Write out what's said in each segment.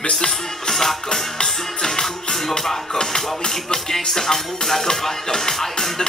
Mr. Super Soccer, suits and coops in Morocco. While we keep a gangster, I move like a vato. I am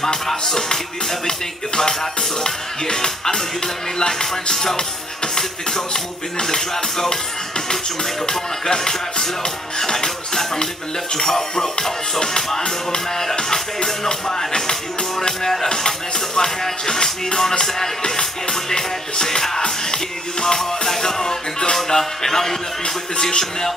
my castle. Give you everything if I got to. Yeah, I know you love me like French toast. Pacific Coast, moving in the drop ghost. You put your makeup on, I gotta drive slow. I know this life I'm living left your heart broke. Also, oh, mind over matter. I paid them no mind. You a matter. I messed up, I had you. Let's meet on a Saturday. Get what they had to say. I gave you my heart like an organ donor. And all you left me with is your Chanel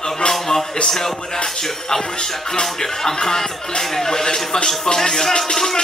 aroma. It's hell without you. I wish I cloned you. I'm contemplating whether if I should phone you.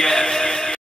Yeah.